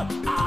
out.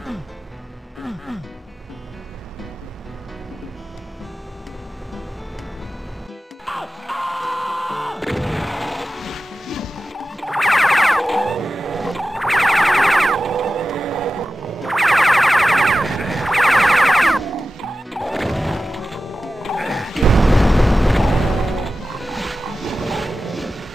Mm-hmm.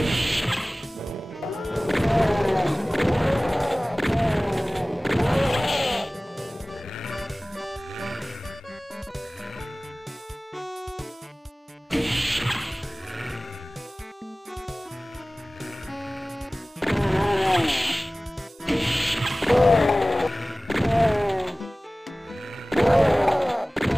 you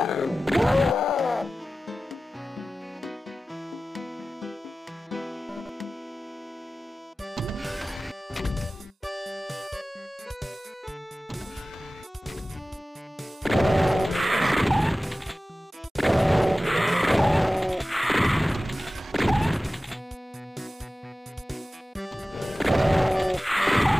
Uh...